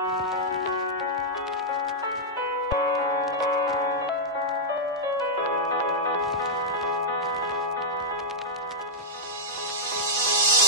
Bye.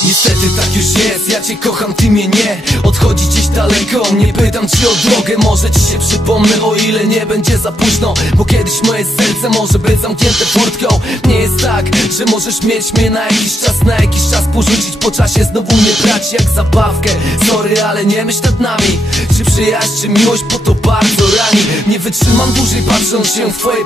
Niestety tak już jest, ja cię kocham, ty mnie nie. Odchodzi gdzieś daleko, nie pytam ci o drogę. Może ci się przypomnę, o ile nie będzie za późno Bo kiedyś moje serce może być zamknięte furtką. Nie jest tak, że możesz mieć mnie na jakiś czas Na jakiś czas porzucić, po czasie. Znowu mnie brać jak zabawkę. Sorry, ale nie myśl nad nami. Czy przyjaźń, czy miłość, bo to bardzo rani Nie wytrzymam dłużej patrząc się w twoje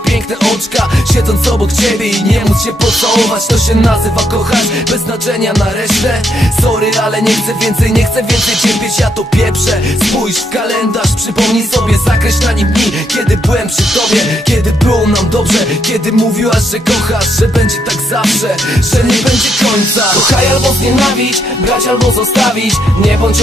piękne oczka Siedząc obok ciebie i nie móc się pocałować. To się nazywa kochać, bez znaczenia na resztę. Sorry, ale nie chcę więcej, nie chcę więcej cierpieć, ja to pieprzę. Spójrz w kalendarz, przypomnij sobie, zakreśl nim dni Kiedy byłem przy tobie, kiedy było dobrze Kiedy mówiłaś, że kochasz, że będzie tak zawsze Że nie będzie końca. Kochaj albo znienawidź, brać albo zostawić. Nie bądź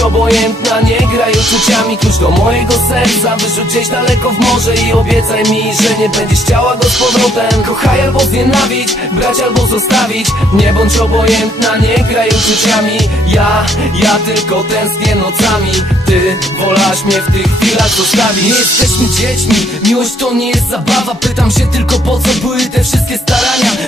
obojętna, nie graj uczuciami. Klucz do mojego serca, wyrzuć gdzieś daleko w morze I obiecaj mi, że nie będziesz chciała go z powrotem. Kochaj albo znienawidź, brać albo zostawić. Nie bądź obojętna, nie graj uczuciami. Ja, ja tylko tęsknię nocami. Ty wolaś mnie w tych chwilach zostawić. Nie jesteśmy dziećmi, miłość to nie jest zabawa. Pytam się tylko po co były te wszystkie starania?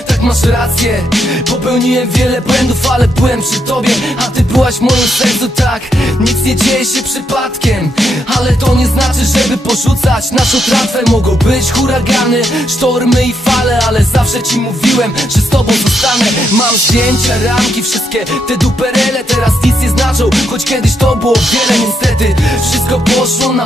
Tak masz rację, popełniłem wiele błędów Ale byłem przy tobie, a ty byłaś w moim sercu Tak, nic nie dzieje się przypadkiem. Ale to nie znaczy, żeby porzucać naszą tratwę Mogą być huragany, sztormy i fale Ale zawsze ci mówiłem, że z tobą zostanę. Mam zdjęcia, ramki, wszystkie te duperele teraz nic nie znaczą. Choć kiedyś to było wiele niestety Wszystko poszło na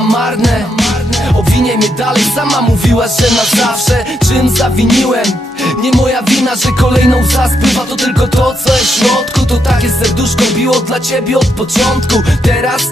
marne Owinie mnie dalej, sama mówiła, że na zawsze Czym zawiniłem? Nie moja wina, że kolejną łza spływa To tylko to, co jest w środku. To takie serduszko biło dla ciebie od początku. Teraz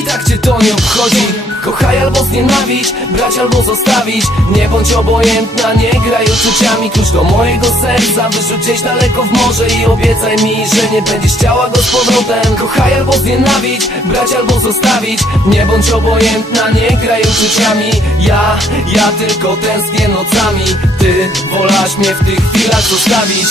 i tak cię to nie obchodzi Kochaj albo znienawidź, brać albo zostawić. Nie bądź obojętna, nie graj uczuciami. Klucz do mojego serca, wyrzuć gdzieś daleko w morze I obiecaj mi, że nie będziesz chciała go z powrotem. Kochaj albo znienawidź, brać albo zostawić. Nie bądź obojętna, nie graj uczuciami. Ja, ja tylko tęsknię nocami. Ty wolaś mnie w tych chwilach zostawić.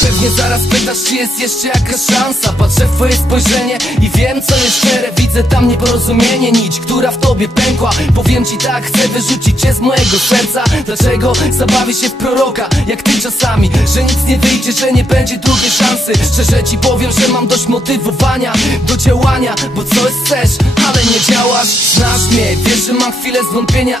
Pewnie zaraz pytasz, czy jest jeszcze jakaś szansa. Patrzę w twoje spojrzenie i wiem co jest szczere. Widzę tam nieporozumienie, nić, która w tobie pękła Powiem ci tak, chcę wyrzucić cię z mojego serca. Dlaczego zabawię się w proroka, jak ty czasami? Że nic nie wyjdzie, że nie będzie drugiej szansy. Szczerze ci powiem, że mam dość motywowania do działania Bo coś chcesz, ale nie działasz. Znasz mnie, wiesz, że mam chwilę zwątpienia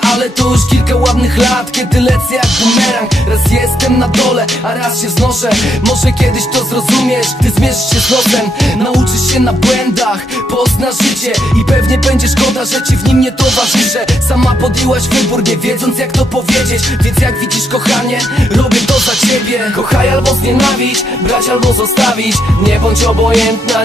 Ale to już kilka ładnych lat, kiedy lecę jak bumerang. Raz jestem na dole, a raz się wznoszę. Może kiedyś to zrozumiesz, gdy zmierzysz się z losem. Nauczysz się na błędach, poznasz życie I pewnie będzie szkoda, że ci w nim nie towarzyszę Sama podjęłaś wybór, nie wiedząc jak to powiedzieć. Więc jak widzisz kochanie, robię to za ciebie. Kochaj albo znienawidź, brać albo zostawić. Nie bądź obojętna,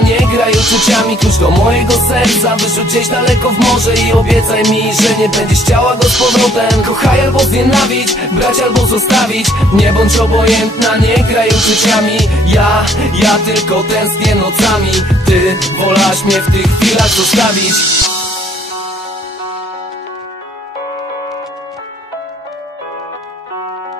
nie graj uczuciami. Klucz do mojego serca, wyrzuć gdzieś daleko w morze I obiecaj mi, że nie będziesz chciała go z powrotem. Kochaj albo znienawidź, brać albo zostawić. Nie bądź obojętna, nie graj uczuciami. Ja, ja tylko tęsknię nocami. Ty wolaś mnie w tych chwilach zostawić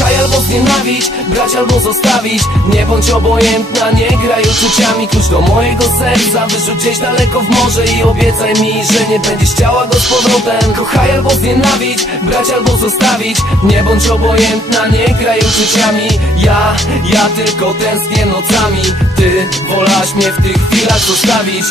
Kochaj albo znienawidź, brać albo zostawić. Nie bądź obojętna, nie graj uczuciami. Klucz do mojego serca, wyrzuć gdzieś daleko w morze I obiecaj mi, że nie będziesz chciała go z powrotem. Kochaj albo znienawidź, brać albo zostawić. Nie bądź obojętna, nie graj uczuciami. Ja, ja tylko tęsknię nocami. Ty wolaś mnie w tych chwilach zostawić